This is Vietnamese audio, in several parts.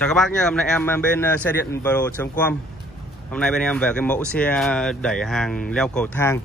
Chào các bác nhé, hôm nay em bên ờ, xe điện pro.com Hôm nay bên em về cái mẫu xe đẩy hàng leo cầu thang.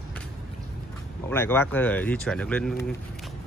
Mẫu này các bác có thể di chuyển được lên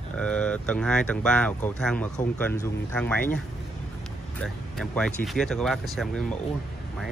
uh, tầng 2, tầng 3 của cầu thang mà không cần dùng thang máy nhé. Đây, em quay chi tiết cho các bác xem cái mẫu máy.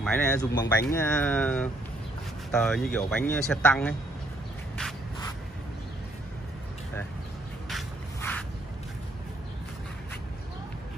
Máy này dùng bằng bánh uh, tờ như kiểu bánh xe tăng ấy.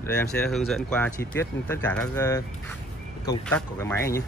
Đây em sẽ hướng dẫn qua chi tiết tất cả các ờ, công tắc của cái máy này nhé.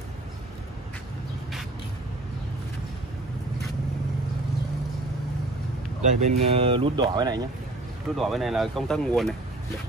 Đây bên ờ, nút đỏ bên này nhé. Nút đỏ bên này là công tắc nguồn này. Đây.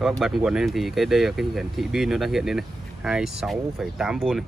các bác bật nguồn lên thì cái đây là cái hiển thị pin nó đang hiện lên này. 26,8V này.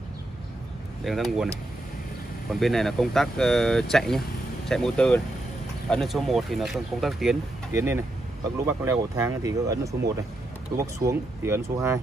Đây là công tắc nguồn này. Còn bên này là công tắc uh, chạy nhé. Chạy motor này. ấn ở số 1 thì nó công tắc tiến tiến lên này. Bác lúc bác leo cầu thang thì các ấn ở số 1 này lúc bác xuống thì ấn số 2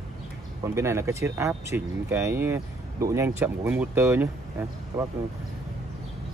còn bên này là cái chiết áp chỉnh cái độ nhanh chậm của cái motor nhé. Đấy, các bác ừ.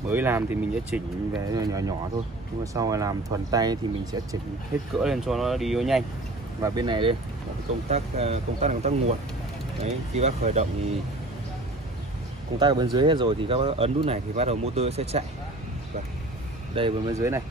mới làm thì mình sẽ chỉnh về nhỏ nhỏ thôi. Nhưng mà sau này làm thuần tay thì mình sẽ chỉnh hết cỡ lên cho nó đi nó nhanh. Và bên này đây là công tắc ờ, công tắc là công tắc nguồn. Đấy khi bác khởi động thì công tắc ở bên dưới hết rồi thì các bác ấn nút này thì bắt đầu motor sẽ chạy. Và đây bên dưới này.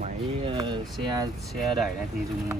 Máy ờ, xe xe đẩy này thì dùng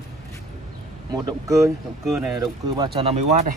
một động cơ động cơ này là động cơ 350W này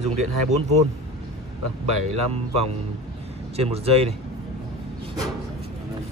dùng điện 24V vâng, 75 vòng trên một giây này.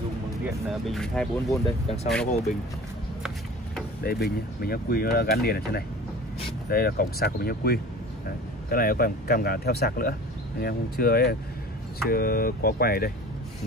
Dùng bằng điện là bình 24V đây đằng sau nó có một bình. Đây bình nhé bình ắc quy nó gắn liền ở trên này. Đây là cổng sạc của bình ắc quy. Đấy. cái này còn cầm cả theo sạc nữa. Anh em không chưa ấy chưa có quay ở đây.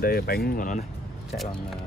Đây là bánh của nó này. Chạy bằng à,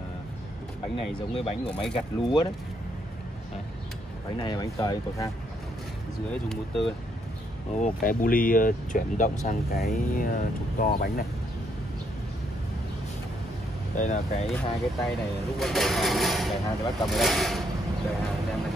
bánh này giống cái bánh của máy gặt lúa đấy bánh này là bánh tời cầu thang. Dưới dùng motor này. Một cái buli uh, ờ, chuyển động sang cái ờ, trục to bánh này. Đây là cái hai cái tay này lúc bắt đầu hàng đẩy hàng thì bắt cầm ở đây. Đẩy hàng xem này.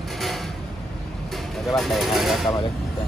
Đây, các bạn đẩy hàng bắt cầm ở đây, đây.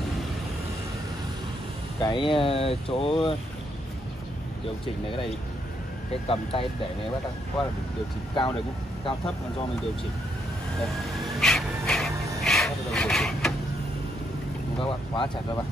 Cái ờ, chỗ điều chỉnh này cái này cái cầm tay để này bắt qua là điều chỉnh cao này cũng cao thấp là do mình điều chỉnh. Đây đầu các bạn khóa chặt các bạn.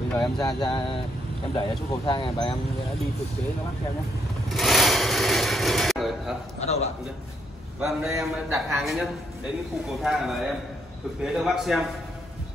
Bây giờ em ra ra, em đẩy ra chỗ cầu thang này và em đã đi thực tế các bác xem nhé. Bắt đầu đoạn chưa vâng đây em đặt hàng nhé. Đến khu cầu thang này em thực tế cho bác xem.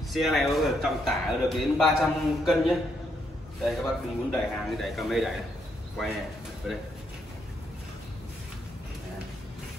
Xe này có thể trọng tải được đến 300 cân nhé. Đây, các bác muốn đẩy hàng thì đẩy cầm đây đẩy. Quay này, vào đây.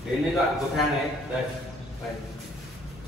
Đến cái đoạn cầu thang này. Đây đây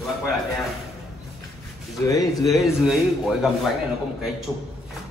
các bác quay lại em dưới dưới dưới của cái gầm bánh này nó có một cái trục.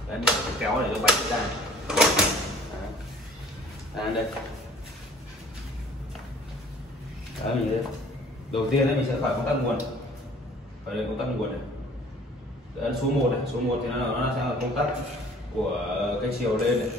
Đấy mình kéo để cho bánh ra. À, đây. Đấy mình đầu tiên đấy mình sẽ phải công tắc nguồn. Phải đây công tắc nguồn này. Ấn số 1 này. Số 1 thì nó nó sẽ là công tắc của cái chiều lên này.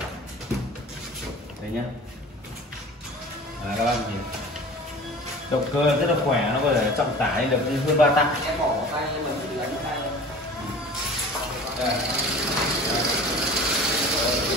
À. đây nhá. À, các bạn nhìn động cơ rất là khỏe nó có thể trọng tải được hơn ba tạ. Em bỏ tay nhưng mà cứ tay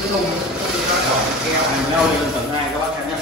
cái không keo nhau lên tầng hai các bác xem nhá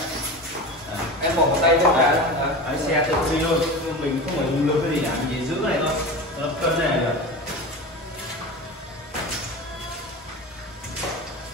em bỏ tay cho cả Đấy, xe tự đi thôi. Mình không phải dùng lực cái gì cả mình chỉ giữ này thôi. Nó cân này được.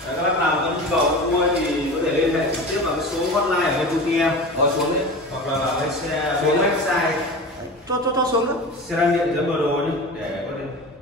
Đấy, các bác nào có nhu cầu mua thì có thể liên hệ trực tiếp vào cái số hotline ở bên công ty em. Bỏ xuống đi hoặc là cái xe Xuống website. Cho cho cho xuống nữa xe đăng điện dưới bờ đồ nhé để có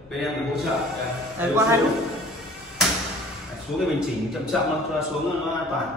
bên em hỗ trợ. Đây, Đây, qua hai lúc. xuống cái mình chỉnh chậm chậm nó cho xuống nó an toàn.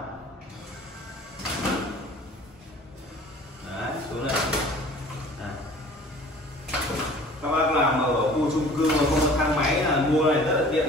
Đấy xuống này Đấy. các bác làm ở khu chung cư mà không có thang máy là mua này rất là tiện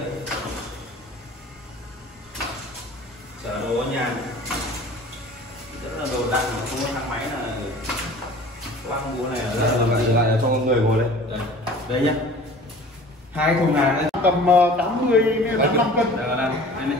các bác mua này là rất là lại lại cho người ngồi đây. Đây, đây nhá. Hai thùng hàng đây tầm ờ, 80 đến 85 cân. đây, này.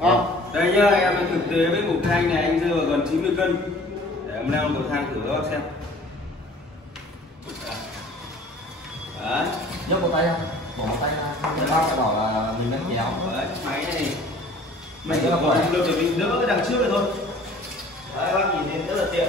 à, đây. Nhá em thực tế với cục thanh này anh rơi vào gần 90 cân. Để em leo cầu thang thử cho bác xem. Đấy. Nhấc một tay ra. Bỏ một tay ra. Thể bác bảo là mình đang kéo. Đấy máy này. Mình chỉ có lực để mình đỡ cái đằng trước này thôi. Đấy các bác nhìn thấy rất là tiện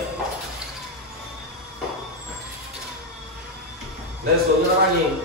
lên xuống cho các bác nhìn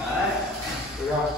đấy Được rồi.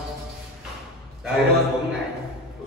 đây nó xuống này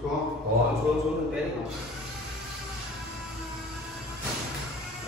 Xuống. Ồ, xuống xuống thực tế thì không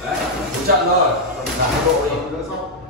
đấy một trận thôi còn giảm độ đi Đỡ sốc.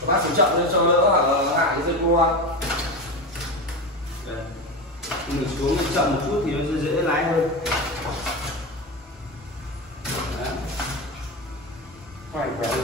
các bác xuống trận cho đỡ hả hạ cái dây cua mình xuống mình chậm một chút thì nó sẽ dễ lái hơn Đấy. Phải. Đấy,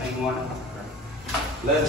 anh ngoan lên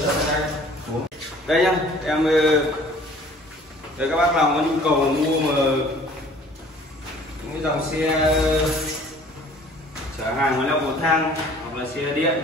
xuống đây nhá em để đây các bác nào có nhu cầu mua mà những dòng xe chở hàng với leo cầu thang hoặc là xe điện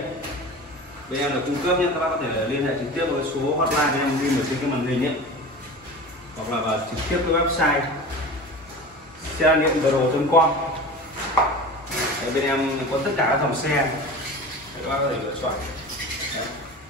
bên em là cung cấp nhé các bác có thể liên hệ trực tiếp với số hotline bên em ghi ở trên cái màn hình nhé hoặc là vào trực tiếp cái website xe điện com. Đấy, bên em có tất cả các dòng xe. Các bác có thể lựa chọn. Đấy.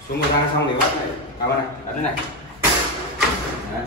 xuống một thang xong thì bác này các bác à, này vâng ấn này. Đấy.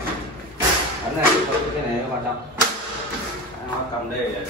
ấn này cái này nó quan trọng. Nó cầm đây để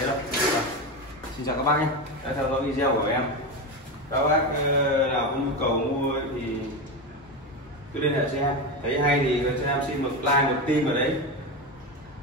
thế đâu xin chào các bác nhé. Đã theo dõi video của em. Các bác ờ, nào có nhu cầu mua thì cứ liên hệ cho em thấy hay thì cho em xin một like, một tim vào đấy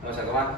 rồi, chào các bạn.